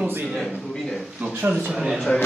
nu bine. Nu bine. Așa zice.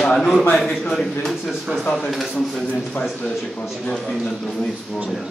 Da, în urma efectuării credinței se constată că sunt prezenți 14 consilieri fiind întâlniți cu ordinea.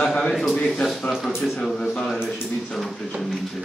Dacă aveți obiecte asupra proceselor verbale ale ședințelor precedente,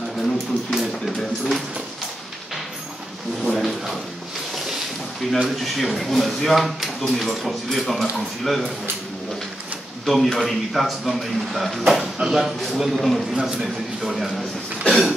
dacă nu sunt cine este pentru, punem Bine, aduce și eu. Bună ziua, domnilor consilieri, doamna consilier, domnilor invitați, doamna invitată. Aș da cuvântul domnul Pina să ne prezinte ordinea de zi.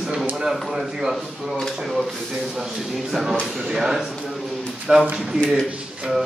Să rămână bună ziua tuturor celor prezenți la ședința noastră de azi. Dau citire uh,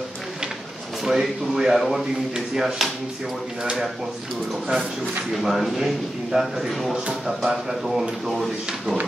proiectului al ordinii de zi a ședinței ordinare a Consiliului Local Ciu Silvaniei din data de 28 a 4 2022.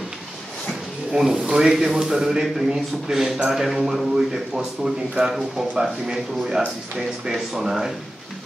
1. Proiect de hotărâre privind suplimentarea numărului de posturi din cadrul compartimentului asistenți personali.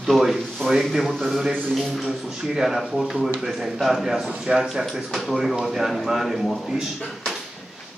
2. Proiect de hotărâre privind însușirea raportului prezentat de Asociația Crescătorilor de Animale Motiș.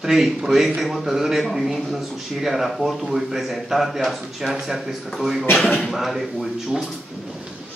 3. Proiect de hotărâre privind însușirea raportului prezentat de Asociația Crescătorilor de Animale Ulciuc.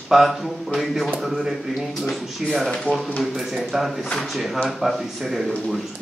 4. Proiect de hotărâre privind însușirea raportului prezentat de SCH Patriserele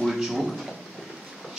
Ulciuc.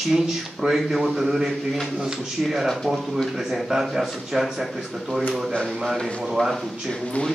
5. Proiect de hotărâre privind însușirea raportului prezentat de Asociația Crescătorilor de Animale Horoatul Cehului.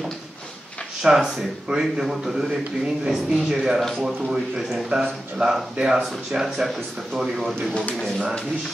6. Proiect de hotărâre privind respingerea raportului prezentat la, de Asociația Crescătorilor de Bovine Nahiș.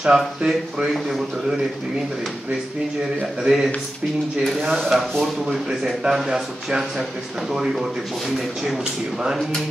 7. Proiect de hotărâre privind respingerea, respingerea raportului prezentat de Asociația Crescătorilor de Bovine Cehu Silvanii.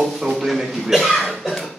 8. Probleme diverse.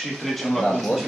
Și trecem la punct.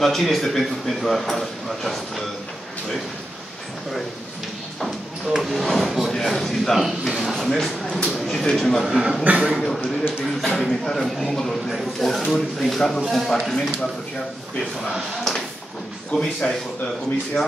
Dar cine este pentru, pentru a, a, această proiect? Ordinea de zi, da. Bine, mulțumesc. Și trecem la primul punct. Proiect de hotărâre privind suplimentarea numărului de posturi din cadrul compartimentului asociat personal. Comisia, Comisia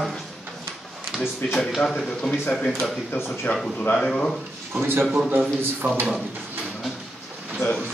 de specialitate, de Comisia pentru Activități Social-Culturale, vă rog. Comisia acordă aviz favorabil.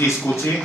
Discuții.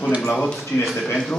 Punem la vot cine este pentru.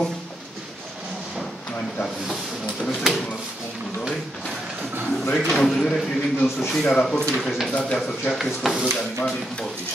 Unanimitate. Mulțumesc. Trecem la punctul 2. Proiectul de hotărâre privind însușirea raportului prezentat de Asociația Crescătorilor de Animale în Botiș.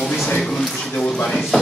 Comisia Economică și de Urbanism.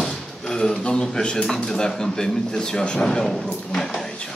Domnul președinte, dacă îmi permiteți, eu aș avea o propunere aici.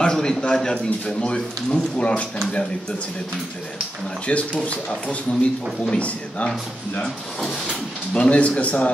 Majoritatea dintre noi nu cunoaștem realitățile din teren. În acest scop a fost numit o comisie, da? Da. Bănuiesc că s-a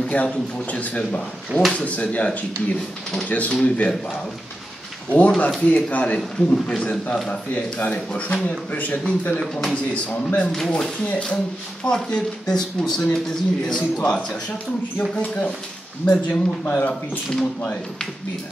încheiat un proces verbal. Ori să se dea citire procesului verbal, ori la fiecare punct prezentat, la fiecare pășune, președintele comisiei sau un membru, oricine, în foarte pe scurt să ne prezinte situația. Și atunci eu cred că merge mult mai rapid și mult mai bine.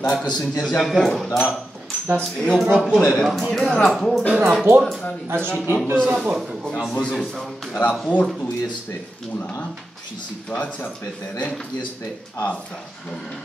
Dacă sunteți de acord, da? Dar E o propunere. Era raport, raport, ați citit Am văzut. raportul. Am văzut. Raportul este una și situația pe teren este alta, domnule.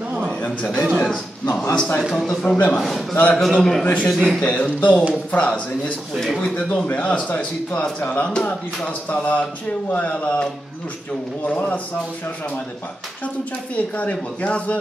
Da. Înțelegeți? Nu, asta e toată problema. Dar dacă domnul președinte în două fraze ne spune, uite domnule, asta e situația la Nadiș, asta la CEU, aia la, nu știu, Oroa sau și așa mai departe. Și atunci fiecare votează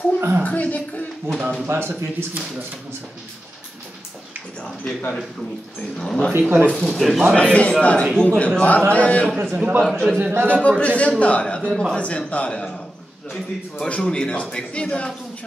cum crede că... Bun, dar după aia să fie discuție, asta cum să fie. Fiecare punct. La fiecare punct. La fiecare punct de parte, După prezentarea după prezentarea, după prezentarea pășunii respective, atunci...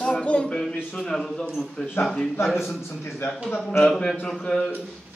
Sau cum? Permisiunea lui domnul Da, președinte. dacă sunt, sunteți de acord, atunci... uh, Pentru că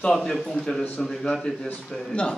toate punctele sunt legate despre Da.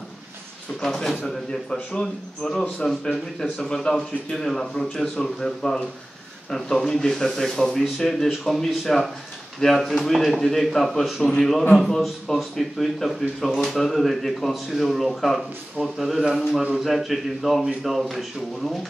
suprafețele de pășuni. Vă rog să-mi permite să vă dau citire la procesul verbal întocmit de către comisie. Deci comisia de atribuire directă a pășunilor a fost constituită printr-o hotărâre de Consiliul Local, hotărârea numărul 10 din 2021,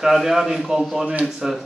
care are în componență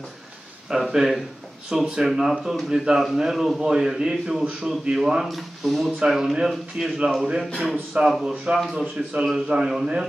uh, pe subsemnatul Bridar Nelu, Voie Liviu, Șu Dioan, Tumuța Ionel, Chij Laurențiu, Sabo Șandor și Sălăjan Ionel,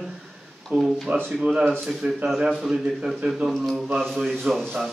cu asigurarea secretariatului de către domnul Vardoi Zoltan.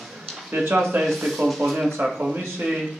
Deci asta este componența comisiei.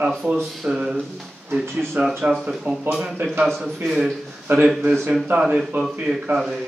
A fost uh, decisă această componentă ca să fie reprezentare pe fiecare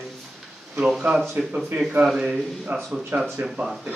locație, pe fiecare asociație în parte.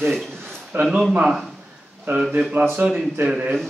Deci, în urma uh, deplasării în teren,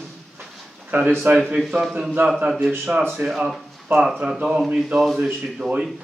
care s-a efectuat în data de 6 a 4 a 2022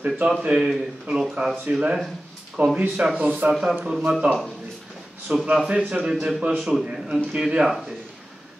pe toate locațiile, Comisia a constatat următoarele. Suprafețele de pășune închiriate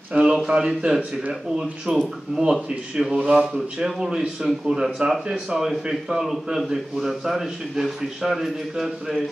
în localitățile Ulciuc, Moti și Horatul Cevului sunt curățate sau efectuat lucrări de curățare și defrișare de către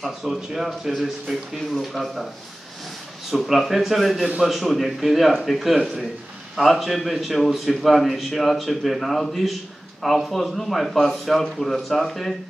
asociație, respectiv locatari. Suprafețele de pășune închiriate către ACBC Silvanie și ACB Naldiș au fost numai parțial curățate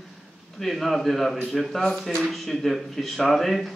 prin arderea vegetației și defrișare,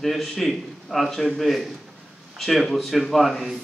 deși ACB Cehul Silvaniei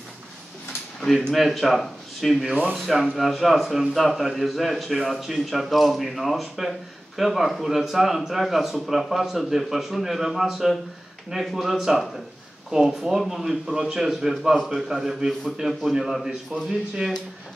prin Mercea Simion se angajează în data de 10 a 5 a 2019 că va curăța întreaga suprafață de pășune rămasă necurățată, conform unui proces verbal pe care vi-l putem pune la dispoziție,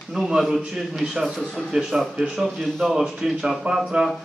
numărul 5678 din 25 a 4 -a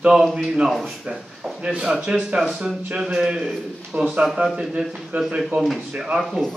2019. Deci acestea sunt cele constatate de către Comisie. Acum,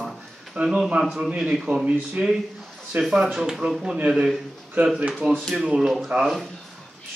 în urma întrunirii Comisiei, se face o propunere către Consiliul Local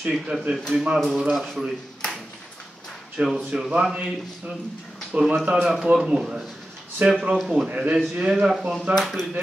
și către primarul orașului Ceu Silvaniei în următoarea formulă. Se propune rezilierea contractului de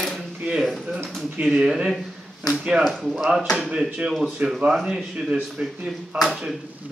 închiriere încheiat cu ACBC-ul Silvaniei și respectiv ACB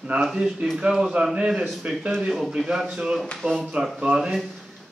Nadiș din cauza nerespectării obligațiilor contractuale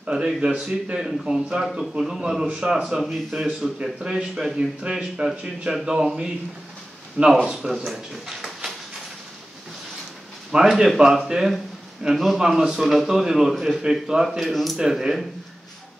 regăsite în contractul cu numărul 6313 din 13 a 5 a 2019. Mai departe, în urma măsurătorilor efectuate în teren,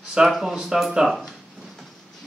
s-a constatat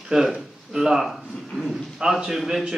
că la ACBC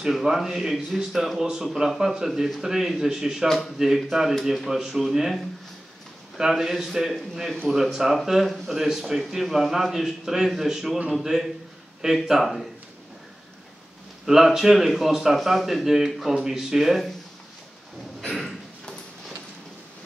Silvaniei există o suprafață de 37 de hectare de pășune care este necurățată, respectiv la Nadiș 31 de hectare. La cele constatate de comisie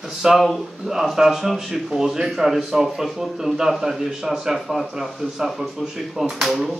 sau atașăm și poze care s-au făcut în data de 6 a 4 -a, când s-a făcut și controlul.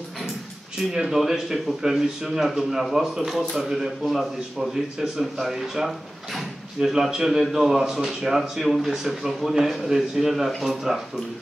Cine dorește cu permisiunea dumneavoastră, pot să vi le pun la dispoziție, sunt aici. Deci la cele două asociații unde se propune reținerea contractului.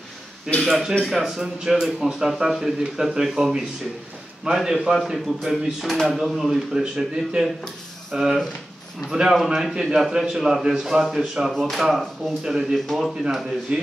Deci acestea sunt cele constatate de către comisie. Mai departe, cu permisiunea domnului președinte, vreau, înainte de a trece la dezbatere și a vota punctele de pe ordinea de zi,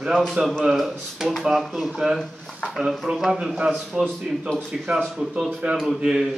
vreau să vă spun faptul că uh, probabil că ați fost intoxicați cu tot felul de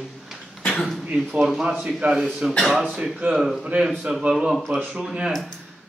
informații care sunt false, că vrem să vă luăm pășune,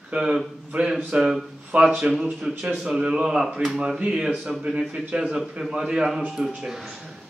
că vrem să facem nu știu ce, să le luăm la primărie, să beneficiază primăria nu știu ce.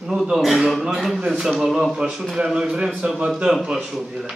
Nu, domnilor, noi nu vrem să vă luăm pășunile, noi vrem să vă dăm pășunile.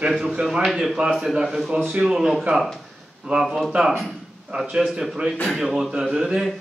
Pentru că mai departe, dacă Consiliul Local va vota aceste proiecte de hotărâre,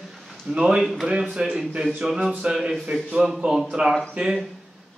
noi vrem să intenționăm să efectuăm contracte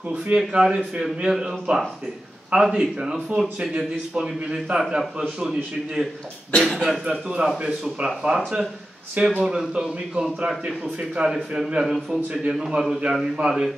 cu fiecare fermier în parte. Adică, în funcție de disponibilitatea pășunii și de descărcătura pe suprafață, se vor întocmi contracte cu fiecare fermier în funcție de numărul de animale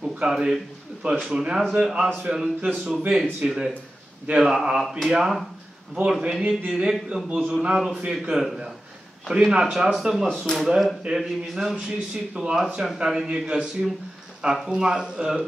cu care pășunează, astfel încât subvențiile de la APIA vor veni direct în buzunarul fiecăruia. Prin această măsură eliminăm și situația în care ne găsim acum, ă,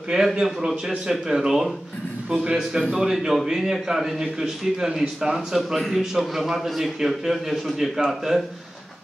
pierdem procese pe rol cu crescătorii de ovine care ne câștigă în instanță, plătim și o grămadă de cheltuieli de judecată.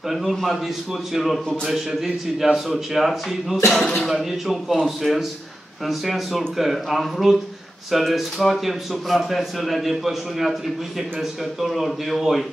În urma discuțiilor cu președinții de asociații nu s-a la niciun consens, în sensul că am vrut să le scoatem suprafețele de pășuni atribuite crescătorilor de oi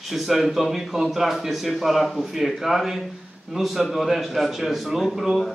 și să întocmim contracte separat cu fiecare, nu se dorește acest lucru.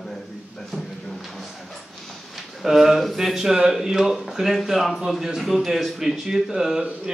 Uh, deci, uh, eu cred că am fost destul de explicit. Uh,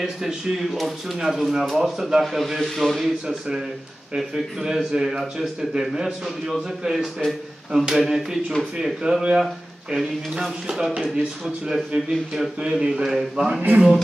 este și opțiunea dumneavoastră, dacă veți dori să se efectueze aceste demersuri. Eu zic că este în beneficiu fiecăruia eliminăm și toate discuțiile privind cheltuielile banilor,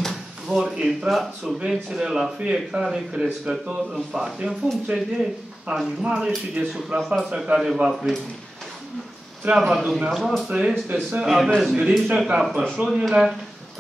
vor intra subvențiile la fiecare crescător în parte, în funcție de animale și de suprafața care va primi. Treaba dumneavoastră este să Bine, aveți mulțumim. grijă ca pășunile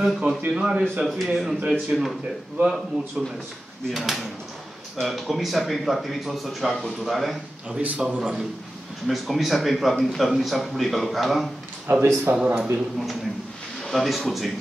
în continuare să fie întreținute. Vă mulțumesc. Bine, mulțumim. Uh, Comisia pentru Activități Social-Culturale. Aviz favorabil. Mulțumesc. Comisia pentru Administrație Publică Locală. Aviz favorabil. Mulțumim. La discuții.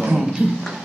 Domnul.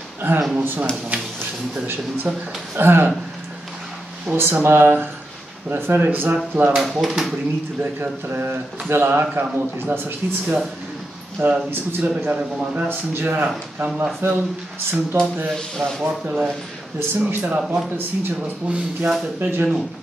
Mulțumesc, domnule președinte de ședință. O să mă refer exact la raportul primit de către, de la ACA Motis, dar să știți că uh, discuțiile pe care le vom avea sunt generale. Cam la fel sunt toate rapoartele. Deci sunt niște rapoarte, sincer vă spun, încheiate pe genunchi.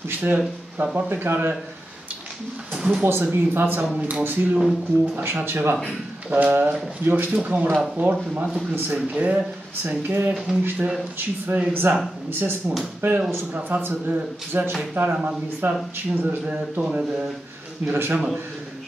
Niște rapoarte care nu poți să vii în fața unui Consiliu cu așa ceva. Uh, Eu știu că un raport, în momentul când se încheie, se încheie cu niște cifre exacte. Mi se spune, pe o suprafață de 10 hectare am administrat 50 de tone de îngrășământ.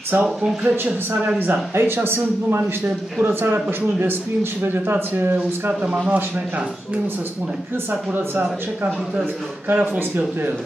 Sau concret ce s-a realizat. Aici sunt numai niște curățarea pășunii de spin și vegetație uscată manual și mecanic. Nu se spune cât s-a curățat, ce cantități, care au fost cheltuielile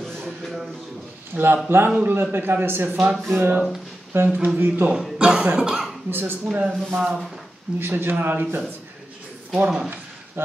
la planurile pe care se fac uh, pentru viitor. La fel, mi se spune numai niște generalități. Forma. Uh,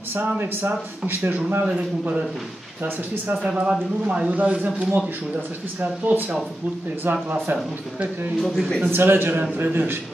s-a anexat niște jurnale de cumpărături. Dar să știți că asta e valabil nu numai, eu dau exemplu Motișului, dar să știți că toți au făcut exact la fel. Nu știu, cred că e înțelegere între dânsii.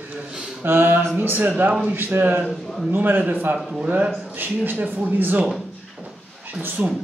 Uh, mi se dau niște numere de factură și niște furnizori și sume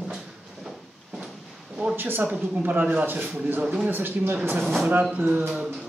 orice s-a putut cumpăra de la acești furnizori. De unde să știm noi că s-a cumpărat uh,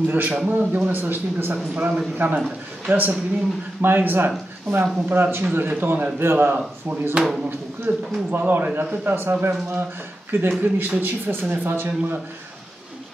îngrășământ, de unde să știm că s-a cumpărat medicamente. Trebuie să primim mai exact. Nu mai am cumpărat 50 de tone de la furnizorul nu știu cât, cu valoare de atâta, să avem uh, cât de cât niște cifre să ne facem uh,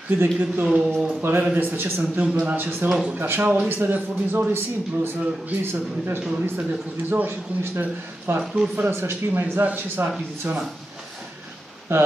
cât de cât o părere despre ce se întâmplă în aceste locuri. Că așa o listă de furnizori e simplu, să vii să trimitești o listă de furnizori și cu niște facturi, fără să știm exact ce s-a achiziționat. Uh,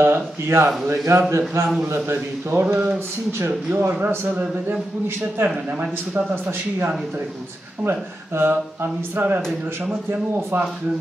Iar legat de planurile pe viitor, uh, sincer, eu aș vrea să le vedem cu niște termene. Am mai discutat asta și anii trecuți. Dom'le, uh, administrarea de îngrășământ, eu nu o fac în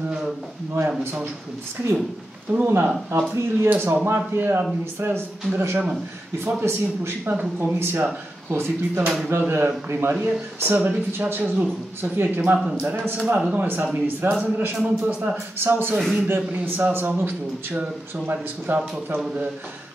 noiembrie sau nu știu când. Scriu. În luna aprilie sau martie administrez îngrășământ. E foarte simplu și pentru Comisia constituită la nivel de primărie să verifice acest lucru. Să fie chemat în teren, să vadă, domnule, se administrează îngrășământul ăsta sau să vinde prin sal sau nu știu ce s-au mai discutat tot felul de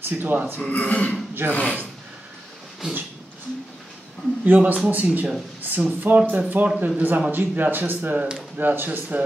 situații de genul ăsta. Deci, eu vă spun sincer, sunt foarte, foarte dezamăgit de aceste, de aceste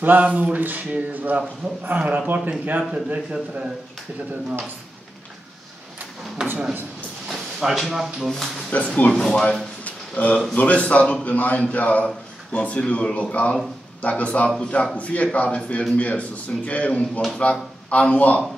planuri și rap- rapoarte încheiate de către, de către dumneavoastră. Mulțumesc. Altcineva? Domnul? Pe scurt numai. Uh, Doresc să aduc înaintea Consiliului Local dacă s-ar putea cu fiecare fermier să se încheie un contract anual.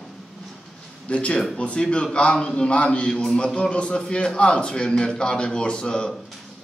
De ce? Posibil că an, în anii următori o să fie alți fermieri care vor să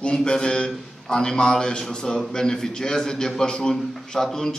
cumpere animale și o să beneficieze de pășuni și atunci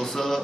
o să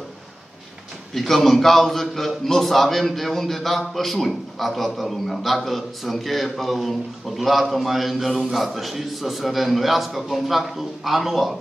picăm în cauză că nu o să avem de unde da pășuni la toată lumea. Dacă se încheie pe un, o durată mai îndelungată și să se reînnoiască contractul anual.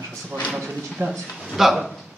Așa se poate face licitație. Da.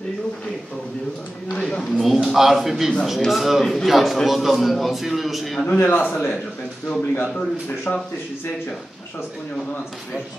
E ok, Claudiu, e regulă. Nu ar fi bine. Și să chiar să votăm în Consiliu și... Dar nu ne lasă legea, pentru că e obligatoriu între 7 și 10 ani. Așa spune ordonanța 30.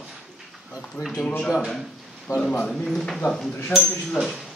Proiect european. Animale. Da, între 7 și 10.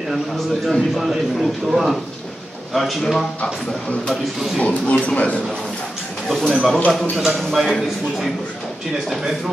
E, anul de animale fluctuant. Altcineva? Asta. La discuții? Bun, mulțumesc. Vă punem la vot atunci, dacă nu mai e discuții. Cine este pentru?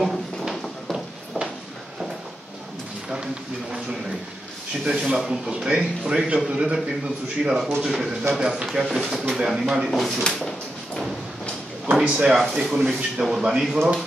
Bine, mulțumim. Și trecem la punctul 3. Proiect de hotărâre privind însușirea raportului prezentat de Asociația Sectorul de Animale Olciu. Comisia Economică și de Urbanism, vă rog.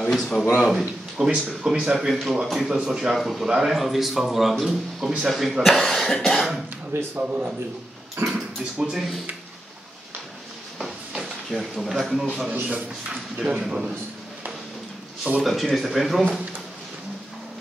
Aviz favorabil. Comis- Comisia pentru Activități Social-Culturale. Aviz favorabil. Comisia pentru Aveți favorabil. Discuții? Dacă nu, atunci depunem votul. Să votăm. Cine este pentru?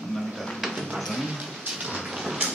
Unanimitate.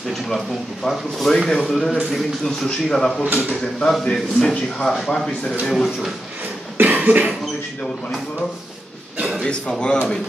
Trecem la punctul 4. Proiect de hotărâre privind însușirea raportului prezentat de SCH Papi SRL Ulciu. Economic și de urbanism, vă rog. Aviz favorabil.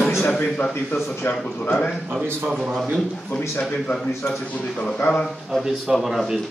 Comisia pentru Activități Social-Culturale, Aviz favorabil. Comisia pentru Administrație Publică Locală. Aviz favorabil.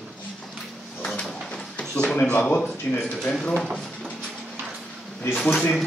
Supunem la vot. Cine este pentru? Discuții?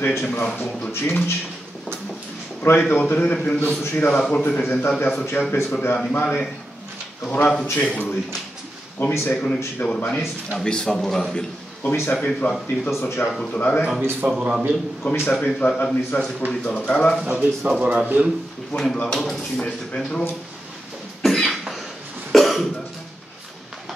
Trecem la punctul 5. Proiect de hotărâre privind însușirea raportului prezentat de Asociat Pescuri de Animale Horatul Cehului. Comisia Economică și de Urbanism. Aviz favorabil. Comisia pentru Activități Social-Culturale. Aviz favorabil. Comisia pentru Administrație Publică Locală. Aviz favorabil. Punem la vot cine este pentru.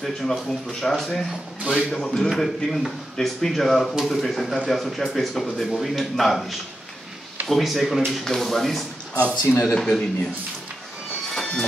Trecem la punctul 6. Proiect de hotărâre privind respingerea raportului prezentat de Asociat Pescător de Bovine, Nadiș. Comisia Economică și de Urbanism. Abținere pe linie. Nu,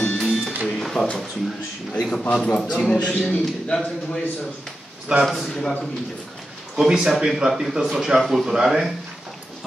e patru abțineri și... Adică patru Domnul abțineri și... președinte, dați-mi voie să Stați. spun câteva cuvinte. Comisia pentru Activități Social-Culturale.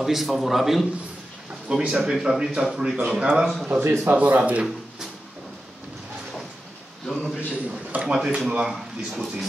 Aviz favorabil. Comisia pentru Administrație Publică Locală. Aviz favorabil. Domnul președinte, Acum trecem la discuții.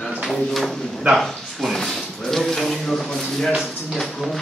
dați voie două cuvinte. Da, spuneți. Vă rog, domnilor consiliari, să țineți cont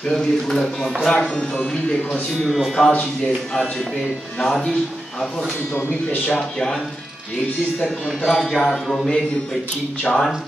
că, virgulă, contractul întocmit de Consiliul Local și de ACP Nadiș a fost întocmit pe șapte ani. Există contract de agromediu pe cinci ani.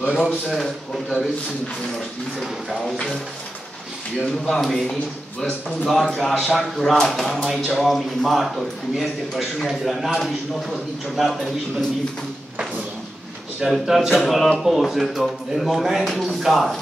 Vă rog să hotărâți în cunoștință de cauză. Eu nu vă ameninț, vă spun doar că așa curat, am aici oameni martori, cum este pășunea de la Nadiș, nu a fost niciodată nici în timpul Uitați-vă la poze, domnul în momentul în care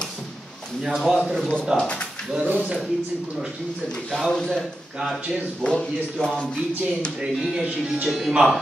dumneavoastră votați, vă rog să fiți în cunoștință de cauză că acest vot este o ambiție între mine și viceprimar.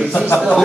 Există o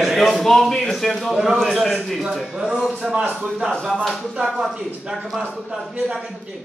Este o comisie, Vă domnul rog, să, vă, președinte. vă rog să mă ascultați, v-am ascultat cu atenție. Dacă mă ascultați bine, dacă nu bine.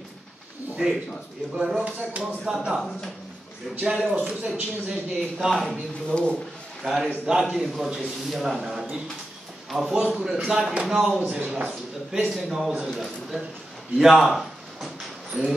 Deci, vă rog să constatați că cele 150 de hectare din Plău care sunt date în concesiune la Nadi au fost curățate 90%, peste 90%, iar în,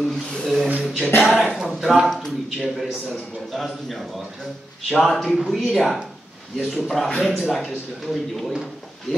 în cetarea contractului ce vreți să-l votați dumneavoastră și atribuirea de suprafețe la crescătorii de oi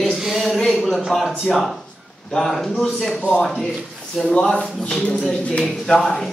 este în regulă parțial. Dar nu se poate să luați 50 de hectare,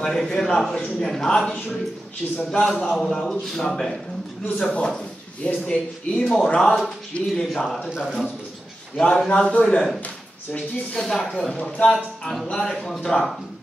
mă refer la pășunea Nadișului, și să dați la Olaut și la Ber. Nu se poate. Este imoral și ilegal, atâta vreau să vă spun. Iar în al doilea rând, să știți că dacă votați anulare contractului,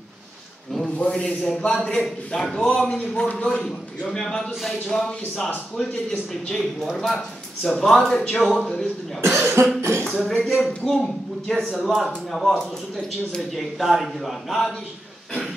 îmi voi rezerva dreptul. Dacă oamenii vor dori, eu mi-am adus aici oamenii să asculte despre ce-i vorba, să vadă ce hotărâți dumneavoastră, să vedem cum puteți să luați dumneavoastră 150 de hectare de la Nadiș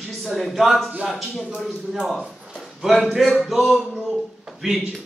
și să le dați la cine doriți dumneavoastră. Vă întreb, domnul vice,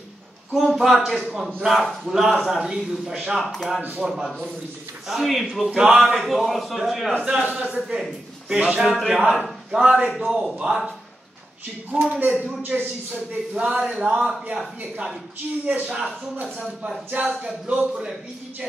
cum faceți contract cu Lazar Liviu pe șapte ani, vorba domnului secretar? Simplu, cu care cu două, asociație. lăsați-mă să termin. Pe M-ați șapte întrebat. ani, care două vaci și cum le duce și să declare la apia fiecare. Cine își asumă să împărțească blocurile fizice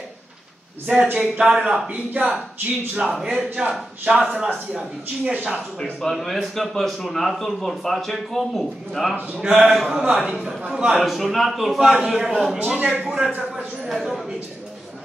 10 hectare la Pingea, 5 la Mercea, 6 la Sirabi. Cine își asumă? Păi bănuiesc că pășunatul vor face comun, da? E, Cum adică? Cum adică? Pășunatul Cum face adică? comun. Cine curăță pășunea, domnul vice?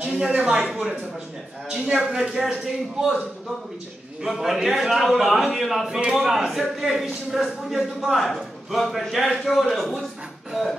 Cine le mai curăță pășunea? Cine plătește impozitul, domnul vice? Vă plătește la o banii la lăhuț? Vă fiecare. vorbiți să termin și îmi răspundeți după aia. Vă plătește o lăhuț uh,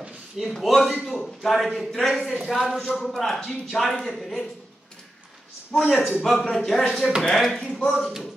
impozitul care de 30 de ani nu și-o cumpărat 5 ani de pereți? Spuneți, vă plătește bank impozitul?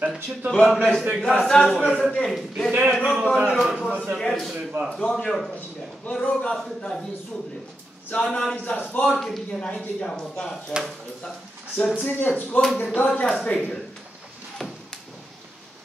Dar ce tot Vă amestecați Lăsați-mă voi? să termin. Deci, vă Terminul, rog, domnilor dați-mă să consilieri, vă întrebați. domnilor consilieri, vă rog atâta din suflet, să analizați foarte bine înainte de a vota această, asta, să țineți cont de toate aspectele.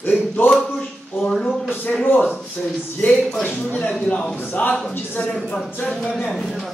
Îi totuși un lucru serios, să-i iei pășunile de la un sat și să le împărțăm pe mine.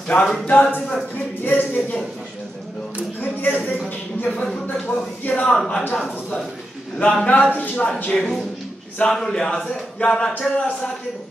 Dar uitați-vă cât este de, cât este de făcută cu fiera albă această stare. La Nati și la Ceru se anulează, iar la celelalte sate nu.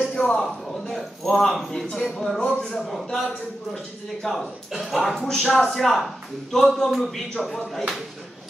Este o afondă, o ambiție, vă rog să votați în cunoștință de cauză. Acum șase ani, când tot domnul Vici a fost aici,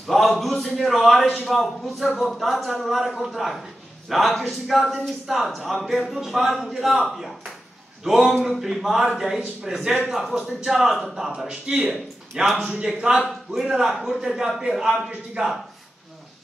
v-au dus în eroare și v-au pus să votați anularea contractului. L-am câștigat în instanță, am pierdut banii de la APIA. Domnul primar de aici prezent a fost în cealaltă tabără, știe. I-am judecat până la curte de apel, am câștigat.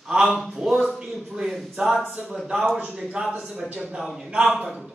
Am fost influențat să vă dau o judecată, să vă cer daune. N-am făcut-o.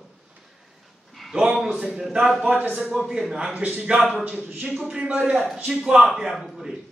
Domnul secretar poate să confirme. Am câștigat procesul și cu primăria și cu APA Bucurii.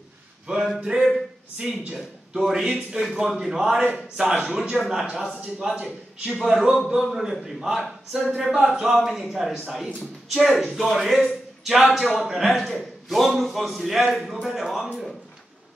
Vă întreb sincer, doriți în continuare să ajungem la această situație? Și vă rog, domnule primar, să întrebați oamenii care sunt aici ce își doresc, ceea ce hotărește domnul consilier în numele oamenilor.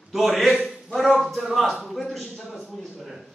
Doresc, vă rog să luați cuvântul și să vă spuneți părerea.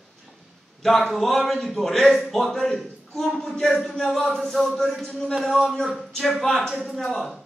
Dacă oamenii doresc, hotărâți. Cum puteți dumneavoastră să hotărâți în numele oamenilor ce faceți dumneavoastră?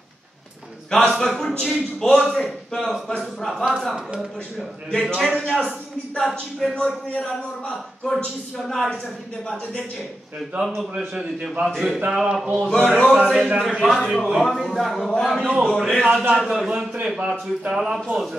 Că ați făcut cinci poze pe, pe suprafața pășilor. De ce nu ne-ați invitat și pe noi, cum era normal, concesionari să fim de față? De ce? Deci, domnul președinte, v-ați uitat la poză Vă rog să care le-am întrebați pe distribuit. oameni dacă oamenii Nu, doresc prima ce dată doresc. vă întreb, ați uitat la poză.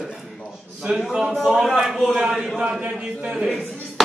Sunt Eu nu conforme vreau cu la poze, realitatea domnule. din teren. Există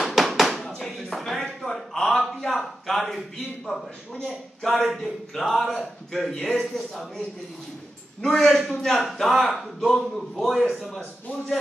niște inspectori APIA care vin pe pășune, care declară că este sau nu este eligibil. Nu ești dumneata cu domnul voie să mă scuze,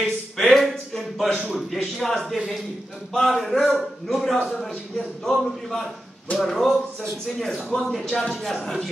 experți în pășuni, deși ați devenit. Îmi pare rău, nu vreau să vă jignesc, domnul primar, vă rog să țineți cont de ceea ce ne-ați spus.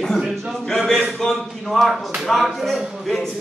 Că veți continua contractele, veți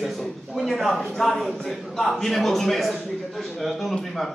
pune în aplicare, executa. Bine, mulțumesc. judecători și- Uh, Domnul primar.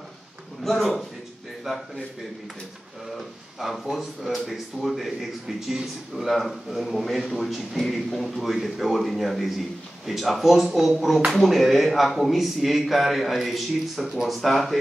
Vă rog. Deci, deci dacă ne permiteți, uh, am fost uh, destul de expliciți la, în momentul citirii punctului de pe ordinea de zi. Deci a fost o propunere a comisiei care a ieșit să constate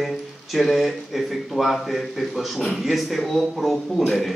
cele efectuate pe pășuni. Este o propunere.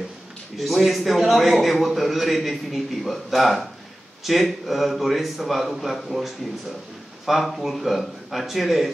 Deci Deci nu se este spune un la proiect vot. de hotărâre definitivă. Dar ce uh, doresc să vă aduc la cunoștință? Faptul că acele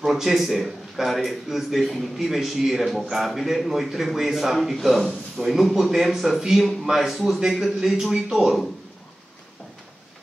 procese care sunt definitive și irrevocabile, noi trebuie să aplicăm. Noi nu putem să fim mai sus decât legiuitorul.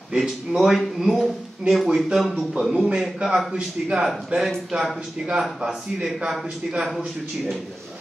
Deci noi nu ne uităm după nume că a câștigat Bank, că a câștigat Vasile, că a câștigat nu știu cine.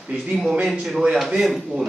Deci din moment ce noi avem un,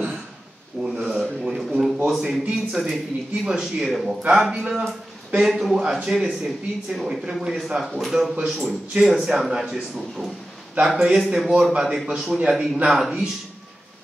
un, uh, un, un, o sentință definitivă și irrevocabilă, pentru acele sentințe noi trebuie să acordăm pășuni. Ce înseamnă acest lucru? Dacă este vorba de pășunia din Nadiș,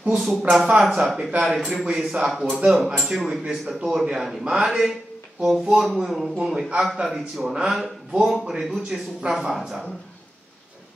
cu suprafața pe care trebuie să acordăm acelui crescător de animale, conform un- unui act adițional, vom reduce suprafața.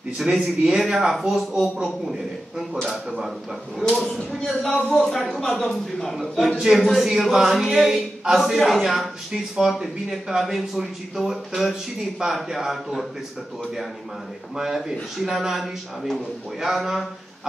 Deci rezilierea a fost o propunere. Încă o dată vă aduc la O cunoștință. supuneți la vot acum, domnul primar. În Cehu Silvaniei, Consilieri, asemenea, știți foarte bine că avem solicitări și din partea altor crescători de animale. Mai avem și la Nadiș, avem în Poiana,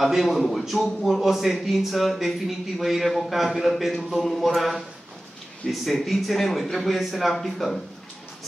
avem în Ulciuc un- o sentință definitivă irrevocabilă pentru domnul Moran. Deci sentințele noi trebuie să le aplicăm.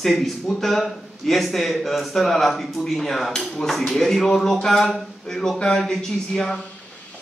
Se dispută, este, uh, stă la latitudinea consilierilor local, local decizia,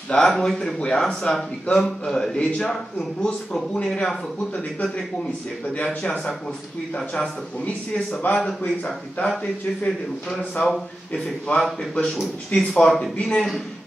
dar noi trebuia să aplicăm uh, legea, în plus propunerea făcută de către comisie, că de aceea s-a constituit această comisie să vadă cu exactitate ce fel de lucrări s-au efectuat pe pășuni. Știți foarte bine,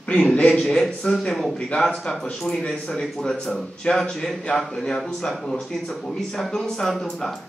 prin lege suntem obligați ca pășunile să le curățăm. Ceea ce, iată, ne-a dus la cunoștință comisia că nu s-a întâmplat.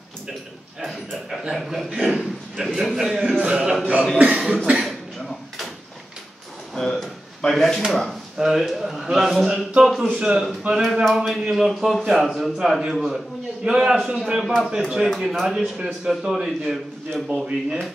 Nu. Uh, Mai vrea cineva? La, totuși, părerea oamenilor contează, într-adevăr. Eu i-aș întreba pe cei din Aliș, crescătorii de, de bovine,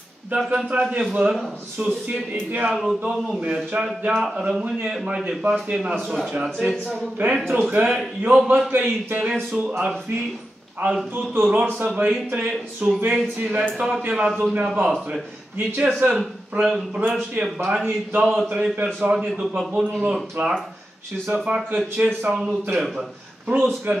dacă într-adevăr susțin ideea lui domnul Mercea de a rămâne mai departe în asociație, pentru că eu văd că interesul ar fi al tuturor să vă intre subvențiile toate la dumneavoastră. De ce să împră- împrăștie banii două, trei persoane după bunul lor plac și să facă ce sau nu trebuie? Plus că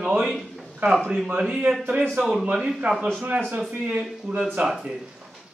noi, ca primărie, trebuie să urmărim ca pășunea să fie curățate.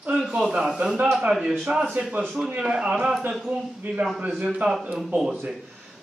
Încă o dată, în data de 6, pășunile arată cum vi le-am prezentat în poze.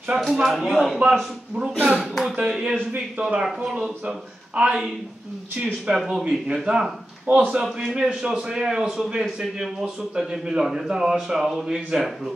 Și acum eu v-aș ruga, uite, ești Victor acolo, să ai 15 bovine, da? O să primești și o să iei o subvenție de 100 de milioane, dau așa un exemplu.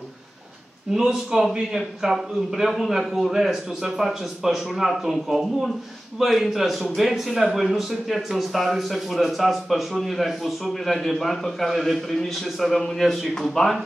nu-ți convine ca împreună cu restul să faceți pășunatul în comun, vă intră subvențiile, voi nu sunteți în stare să curățați pășunile cu sumile de bani pe care le primiți și să rămâneți și cu bani,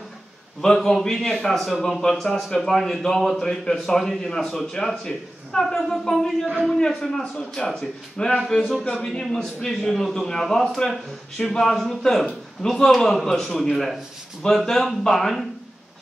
Vă convine ca să vă împărțească banii două, trei persoane din asociație? Dacă vă convine, rămâneți în asociație. Noi am crezut că venim în sprijinul dumneavoastră și vă ajutăm. Nu vă luăm pășunile. Vă dăm bani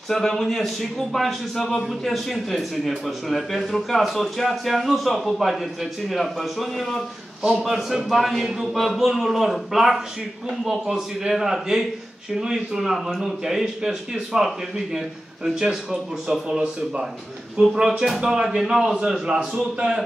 să rămâneți și cu bani și să vă puteți și întreține pășunile. Pentru că asociația nu s-a ocupat de întreținerea pășunilor, o împărțit banii după bunul lor plac și cum o considera de ei și nu intru în amănunte aici, că știți foarte bine în ce scopuri să folosim banii. Cu procentul ăla de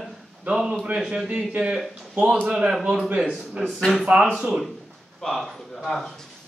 90%, domnul președinte, pozele vorbesc. Sunt falsuri. Falsuri, da.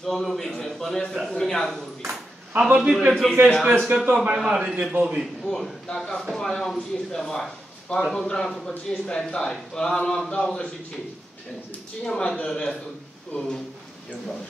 Domnul vice, bănuiesc că cu mine ați vorbit. Am vorbit pentru că ești crescător mai mare de bovini. Bun, dacă acum eu am 15 vaci, fac contractul pe 15 hectare, pe anul am 25. Cine mai dă restul uh,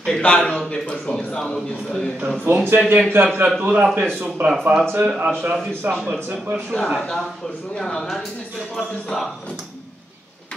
hectarelor de pășune sau unde să le... În funcție de încărcătura pe suprafață, așa vi s-a împărțit pășunea. Da, da, pășunea la analiz este foarte slabă.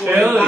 Ce îi?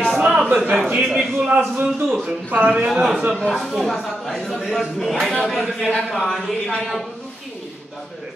E slabă, că chimicul l-ați vândut. Îmi pare rău să vă spun.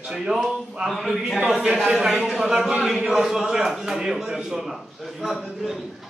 Și eu am primit o chestie că ai cumpărat chimic din asociație, eu personal.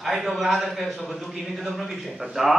Ai dovadă că s-a vândut chimic de domnul Vice? Da.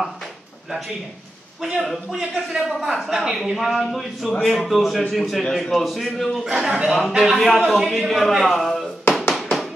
La cine? Pune, pune cărțile pe față. Da, acum nu-i subiectul ședinței de Consiliu. Am deviat opinie la...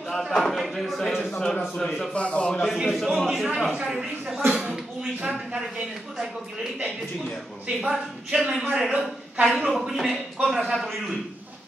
Da, dacă vreți să, să, să, să fac o opinie, să mă ascultați. care vrei să faci unui sat în care te-ai născut, ai copilărit, ai crescut, să-i faci cel mai mare rău care nu l-a făcut nimeni contra satului lui.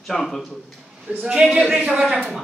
Ce-am făcut? Ce, ce vrei să faci acum?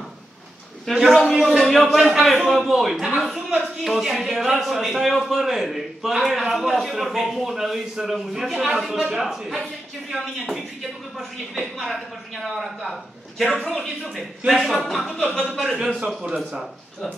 Deci eu, eu, eu vă întreb pe voi, Dar nu asumă-ți chestia considerați, ce- ce asta e o părere. Părerea Asumă ce voastră vorbești. comună îi să rămâneți în Hai să văd, asociație? Hai ce, ce vreau mine în timp și te duc în pășunie și vezi cum arată pășunia la ora actuală. Te rog frumos din suflet. Când Dar s-o- acum cu tot, văd după rând. Când s-a curățat?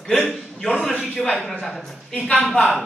Când? E o lună și ceva e curățată. E cam palm.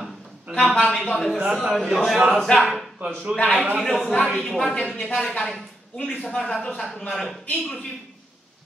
Cam palm e toată Data de Da. șase, Da. pășunea Dar aici e arată răutate din fumicol. partea dumneavoastră care umbli să faci la tot satul numai rău. Inclusiv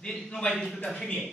de- nu mai discutăm și mie.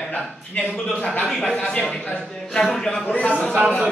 Ai dat. Și ne-ai făcut dosar. Dar nu-i mai avem declar. Și ajungem acolo. Nu am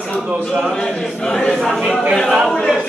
făcut dosare,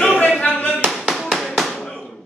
Nu vrem să anulăm nimic.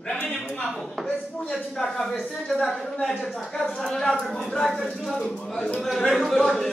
Rămânem cum am fost. Păi spuneți dacă aveți sânge, dacă nu mergeți acasă, să anulează contractul și să nu. Păi nu poate.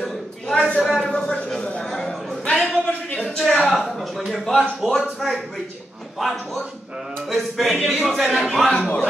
Hai să meargă pe pășune. Care e păpășune? De ce e asta, mă? Păi ne faci hoți, mai uite. Ne faci hoți? Îți permiți să ne faci hoți?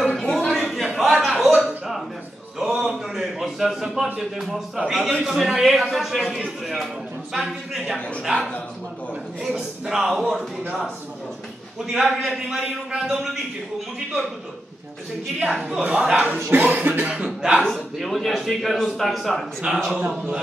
În public ne faci hoți? Da. Domnule, O să se poate demonstra. Dar nu-i subiectul ședinței acum. Bani de strânge acolo, da? extraordinar. Utilajele primăriei lucra domnul Vice, cu muncitori cu tot. Sunt chiriați, toți, da? Da? De unde știi că nu-s taxați?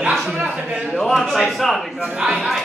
Lasă-mă, lasă, că... E o altă taxare care... Hai, hai.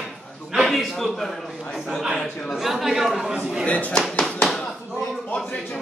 Nu discută. Deci, O trecem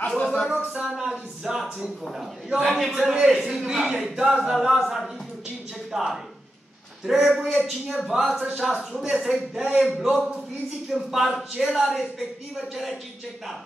la Eu vă rog să analizați încă o dată. Eu am înțeles, e bine, îi dați la Lazar Liviu 5 hectare. Trebuie cineva să-și asume să-i dea în blocul fizic în parcela respectivă cele 5 hectare.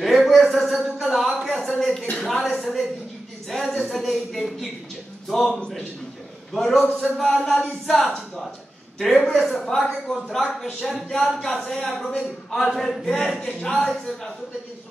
Trebuie să se ducă la APIA să le declare, să le digitizeze, să le identifice. Domnul președinte, vă rog să vă analizați situația. Trebuie să facă contract pe 7 ani ca să-i aprobeze. Altfel pierde 60% din sumă.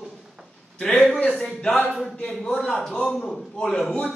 Trebuie să-i dați ulterior la domnul Olăuț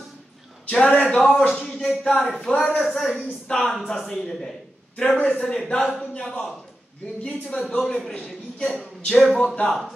cele 25 de hectare, fără să instanța să îi le dea. Trebuie să le dați dumneavoastră. Gândiți-vă, domnule președinte, ce votați.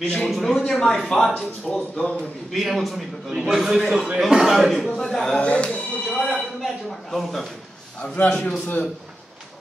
Bine, și mulțumim. nu ne mai faceți fost, domnul Bine. Bine, mulțumim. Mulțumim. Domnul Claudiu. Vă dacă aveți de spus ceva, dacă nu mergem acasă. Domnul Claudiu. Aș vrea și eu să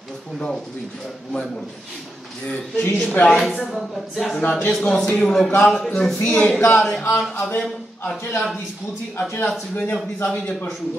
vă spun două cuvinte, nu mai mult. De 15 ani, în acest Consiliu Local, în fiecare an avem aceleași discuții, aceleași țigăneli vis-a-vis de pășuni.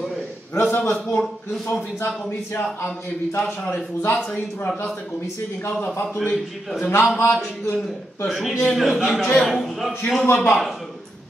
Vreau să vă spun, când s-a înființat comisia, am evitat și am refuzat să intru în această comisie din cauza faptului că n-am vaci în pășune, nu din cehu și nu mă bag.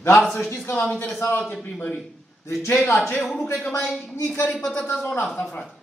Dar să știți că m-am interesat la alte primării. Deci cei la cehu nu cred că mai nicări pe toată zona asta, frate.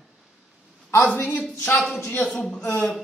Ați venit și atunci e sub uh,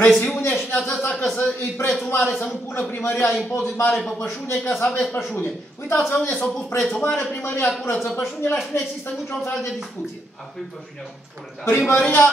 presiune și ne-ați zis că să, e prețul mare să nu pună primăria impozit mare pe pășune ca să aveți pășune. Uitați-vă unde s-a pus prețul mare, primăria curăță pășunile și nu există niciun fel de discuție. A cui pășunea curățată? Primăria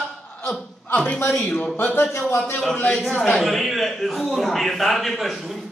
a, a primăriilor, pe toate UAT-urile există aici. Primăriile sunt proprietari de pășuni.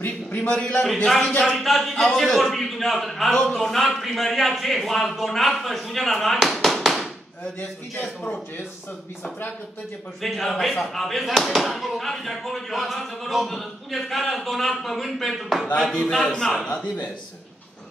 Pri- Primăriile nu Prin deschideți... calitate de ce Auziți, vorbiți dumneavoastră? Ați donat primăria ce? Ați donat pășunea la noi? Deschideți proces să vi se treacă toate pășunile Deci la aveți, sat. aveți care de acolo de la masă, vă rog să spuneți care ați donat pământ pentru, La pentru diverse, statul noi. la diverse.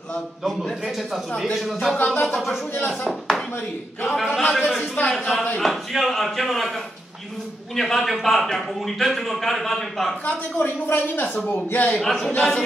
La Domnul, treceți la subiect Deci, și lăsați deocamdată acolo pășunile sunt primărie. Deocamdată Deocamdată există pășunea aici. acel, acelora că unde facem parte, a comunităților care facem parte. Categoric, nu vrea nimeni să vă ia e Ați pășunea dat să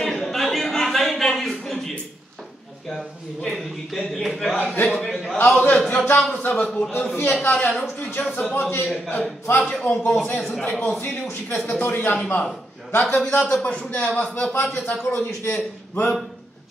din, dar din înainte de discuție. Deci, auziți, eu ce-am vrut să vă spun, în fiecare an, nu știu ce nu se poate uh, face un consens între Consiliu și crescătorii animale. Dacă vi dată pășunea aia, vă faceți acolo niște, vă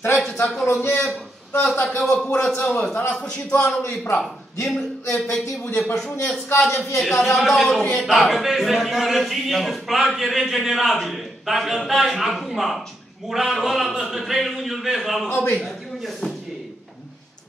treceți acolo, ne ăsta că vă curățăm ăsta, la sfârșitul anului e praf. Din efectivul de pășune scade în fiecare an Estimate 2 domn, 3 Dacă hectare. vrei să știi răcinii, îți place regenerabile. Dacă îl dai acum, murarul ăla peste trei luni îl vezi la lucru. O, bine. De unde să știe?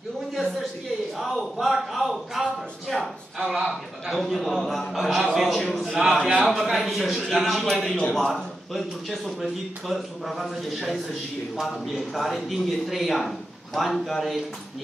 De unde să știe? Au vac, au capră, și ce au? Au la apă, da. Domnilor, la Au, ACFC-ul au, se da, va au băgat niște să și știe dar n-am cine băgat e nici vinovat pentru ce s-a plătit pe suprafața de 64 de hectare timp de 3 ani. Bani care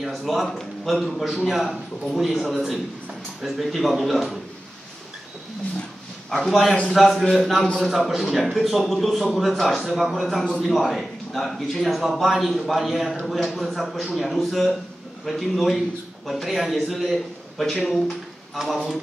i-ați luat pentru pășunea Comunei Sălățâni, respectiv a Bugatului. Acum ne acuzați că n-am curățat pășunea. Cât s-a putut, s-a curățat și se va curăța în continuare. Dar de ce ne-ați luat banii, că banii aia trebuia curățat pășunea, nu să plătim noi pe 3 ani de zile pe ce nu am avut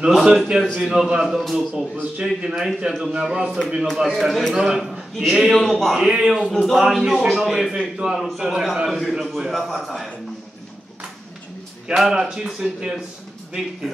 Nu sunteți vinovat, domnul Focus. Cei dinaintea dumneavoastră vinovați ca de noi, ei au ei au cu banii și nu au efectuat lucrările care îți trebuia. Chiar aici sunteți victime.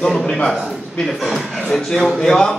Domnul primar, bine fă. Deci eu, eu am,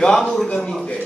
eu am o rugăminte,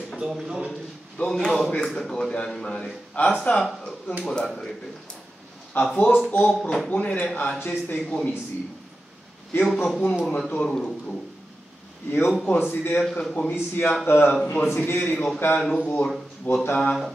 domnilor crescători de animale. Asta, încă o dată repet, a fost o propunere a acestei comisii. Eu propun următorul lucru. Eu consider că comisia, uh, consilierii locali nu vor vota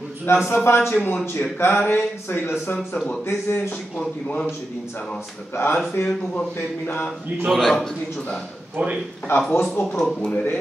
prezidierea. Dar să facem o încercare, să-i lăsăm să voteze și continuăm ședința noastră. Că altfel nu vom termina Niciodată. niciodată. Corect. A fost o propunere,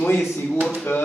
nu e sigur că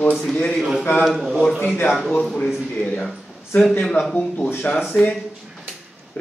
consilierii locali vor fi de acord cu rezilierea. Suntem la punctul 6,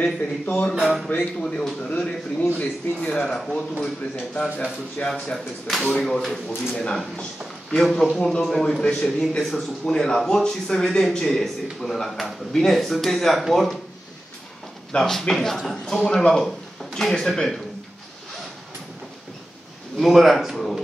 referitor la proiectul de hotărâre privind respingerea raportului prezentat de Asociația Crescătorilor de Bovine Natici. Eu propun domnului președinte să supune la vot și să vedem ce iese până la capăt. Bine, sunteți de acord? Da, bine. Să o punem la vot. Cine este pentru? Numărați, vă rog.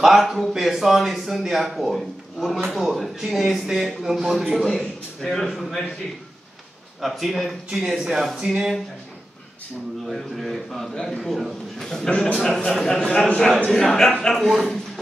Patru persoane sunt de acord. Următorul. Cine este împotrivă? Abține? Cine se abține? 1, 2, 3,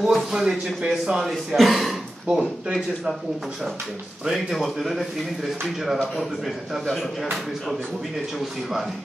11 persoane se abțin. Bun, treceți la punctul 7. Proiect de hotărâre privind respingerea raportului prezentat de Asociația Crescători de Bovine CEU Silvanii.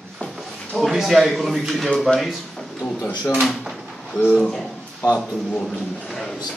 Comisia Economic și de Urbanism. Tot așa, uh, patru voturi.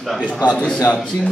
Da. Deci patru se abțin.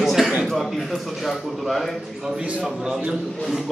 Comisia pentru Activități Social-Culturale.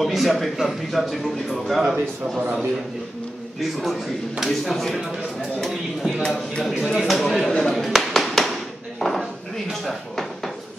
Comisia pentru Administrație Publică Locală. Discuții. Discuții. Liniște acolo.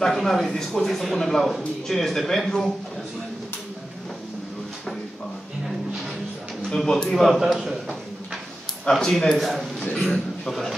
Dacă nu aveți discuții, să punem la vot. Cine este pentru? Împotriva? Abțineți? Tot așa.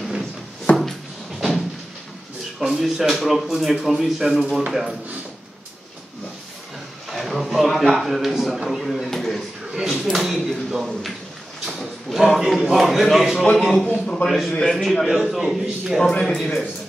Comisia propune, comisia nu votează. Foarte interesant. Ești penibil, domnul. Ultimul punct, probleme diverse. Probleme diverse.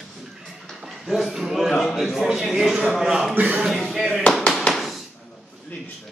Liniște.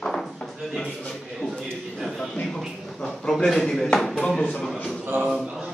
Probleme diverse. Domnul Sămănășu. Uh,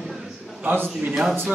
Azi dimineață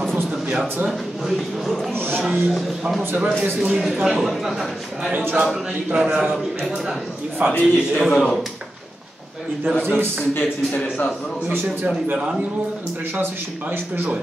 am fost în piață și am observat că este un indicator. Aici intrarea din față. interzis sunteți interesați, vă rog cu excepția liberanilor între 6 și 14 joi.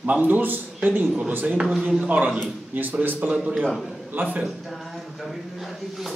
M-am dus pe dincolo, să intru din Orani, dinspre spălătoria. La fel.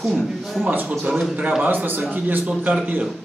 Cum? Cum ați hotărât treaba asta să închideți tot cartierul?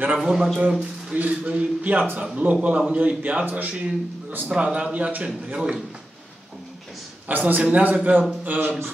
Era vorba că e, e piața, locul ăla unde e piața și strada adiacentă, eroi. Asta însemnează că uh,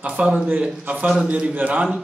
afară, de, afară de riverani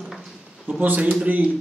nu poți să intri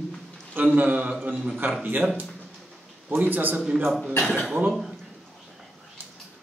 în, uh, în cartier, poliția se plimbea pe pe acolo,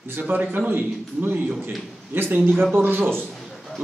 mi se pare că nu e, nu e ok. Este indicatorul jos,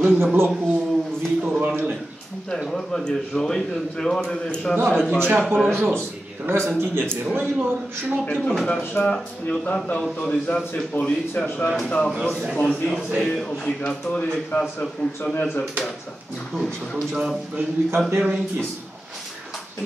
lângă blocul viitorul ANL. Da, e vorba de joi, între orele 6 Da, dar de ce 14. acolo jos? Trebuia să închideți eroilor și noapte Pentru bună. că așa i-a dat autorizație poliția, așa asta a fost condiție obligatorie ca să funcționeze piața. Bun, și atunci cartierul e închis.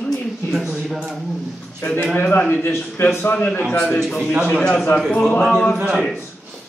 Nu e închis. Pentru liberal, nu. Pe liberanii, deci persoanele Am care specificat domiciliază la început că e acolo vorba de au liberali. acces.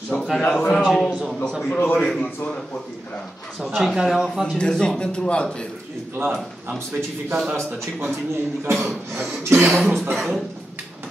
Sau care au Aveau afaceri în zonă. Locuitorii din zonă pot intra. Sau cei care au afaceri în Interzis zonă. pentru alte. E clar, am specificat asta, ce conține indicatorul. Dacă cineva a fost atent,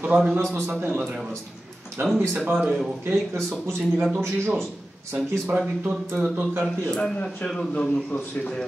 probabil n-ați fost atent la treaba asta. Dar nu mi se pare ok că s-a pus indicator și jos. Să închizi practic tot, tot cartierul. Așa ne-a cerut domnul consilier.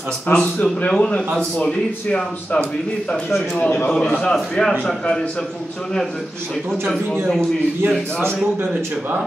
Nu. A spus, Am împreună cu ați- poliția, am stabilit, așa ne au autorizat piața care să funcționeze cât și de atunci cât în vine un condiții biet să-și legale. cumpere ceva,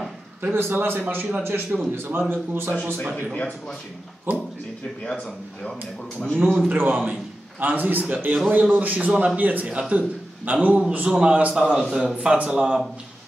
trebuie să lase mașina ce știu unde, să meargă cu sacul în Să intre spate. în nu? piață cu mașină. Cum? Să intre în piață între oameni acolo cu mașină. Nu între oameni. Am zis că eroilor și zona pieței, atât. Dar nu zona asta la altă, față la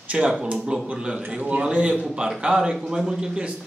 ce e acolo, blocurile alea. E o alee cu parcare, cu mai multe chestii.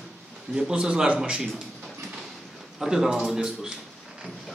E poți să-ți lași mașina. Atât am avut de spus.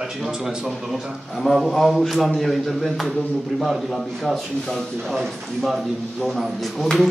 Altcineva? Mulțumesc. Domnul Dănuța? Am avut, au avut și la mine o intervenție domnul primar de la Bicas și încă alți, alți primari din zona de Codru,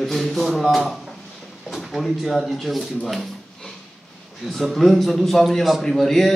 referitor la poliția din Ceu Silvanic. Și să plâng, să dus oamenii la primărie,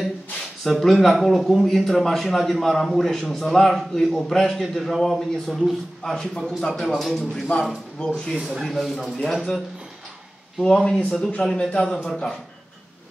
să plâng acolo cum intră mașina din Maramureș în Sălaj, îi oprește, deja oamenii s-au dus, a și făcut apel la domnul primar, vor și ei să vină în audiență, oamenii se duc și alimentează în fărcaș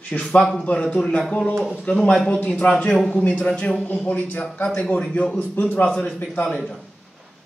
și își fac cumpărăturile acolo, că nu mai pot intra în cehul, cum intră în cehul, cum poliția. Categoric, eu îs pentru a să respecta legea.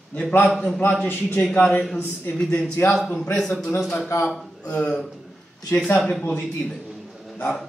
Ne plac, îmi place și cei care îs evidențiați în presă până ăsta ca uh, și exemple pozitive. Dar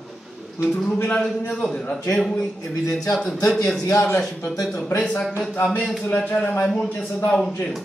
pentru lumina lui Dumnezeu, deci la cehul evidențiat în toate ziarele și pe toată presa, că amenziile cele mai multe să dau în cehul.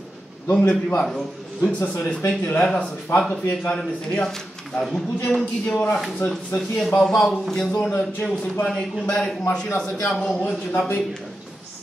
Domnule primar, eu zic să se respecte legea, să-și facă fiecare meseria, dar nu putem închide orașul, să, să fie baubau din zonă, ceu, Silvaniei, cum mere cu mașina, să cheamă omul ăsta, dar pe...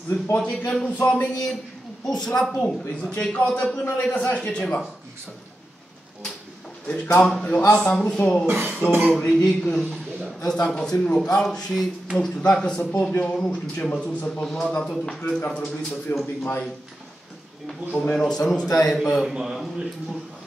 Zic, poate că nu sunt oamenii pus la punct. Păi zice, îi caută până le găsește ceva. Deci cam, eu asta am vrut să o, să o ridic în ăsta în Consiliul Local și nu știu, dacă să pot eu, nu știu ce măsuri să pot lua, dar totuși cred că ar trebui să fie un pic mai pomenos, să nu stai pe...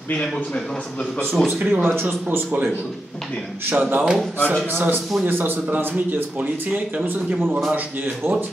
Bine, mulțumesc. Domnul Săbdăjucă. Subscriu la ce a spus colegul. Bine. Și adaug să, Altcineva? să spune sau să transmiteți poliției că nu suntem un oraș de hoți,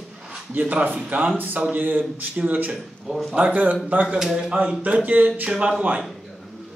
de traficanți sau de știu eu ce. Dacă, dacă le ai tăche, ceva nu ai.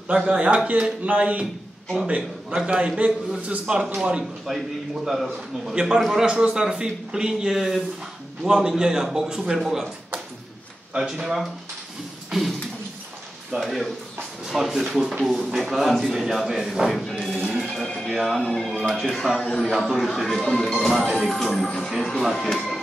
Dacă ai ache, n-ai un bec. Dacă ai bec, îți spartă o aripă. Dar e murdar, nu vă E parcă orașul ăsta ar fi plin de oameni de aia, bo- super bogați. Altcineva? Da, eu, foarte scurt, cu declarațiile de avere vrem să revenim, pentru că anul acesta obligatoriu se depun de format electronic. În sensul acesta,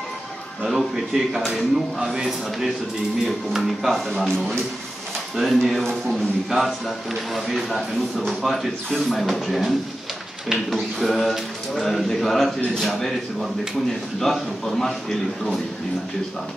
vă rog pe cei care nu aveți adresă de e-mail comunicată la noi, să ne o comunicați dacă o aveți, dacă nu să o faceți cât mai urgent, pentru că uh, declarațiile de avere se vor depune doar în format electronic din acest an.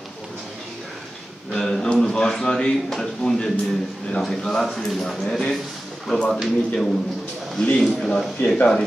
Uh, Domnul Vașlari răspunde de, de la declarațiile de avere, vă va trimite un link la fiecare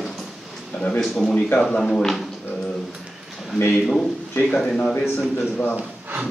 care aveți comunicat la noi uh, mail-ul. Cei care nu aveți sunt câțiva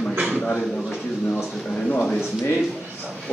mai tare, dar vă știți dumneavoastră care nu aveți mail,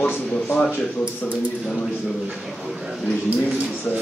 ori să vă faceți, ori să veniți la noi să sprijinim și să...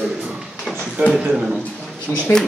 Și care termenul? 15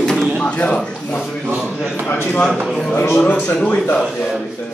iunie. Altcineva? Vă rog să nu uitați de ele, că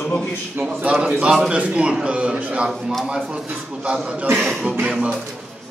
Domnul Chiș? Dar, dar pe scurt, uh, și acum a mai fost discutată această problemă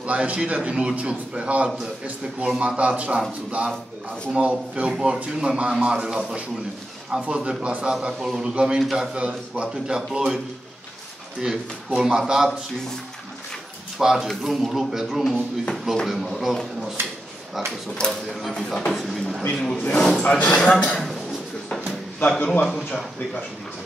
la ieșirea din Urciuc spre haltă, este colmatat șanțul, dar acum o- pe o porțiune mai mare la pășune. am fost deplasat acolo, rugămintea că cu atâtea ploi e colmatat și sparge drumul, rupe drumul, e problemă. Rog frumos, dacă se poate limita posibilitatea. Bine, mulțumim. Altceva? Dacă nu, atunci pleca ședința.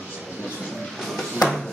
Thank you.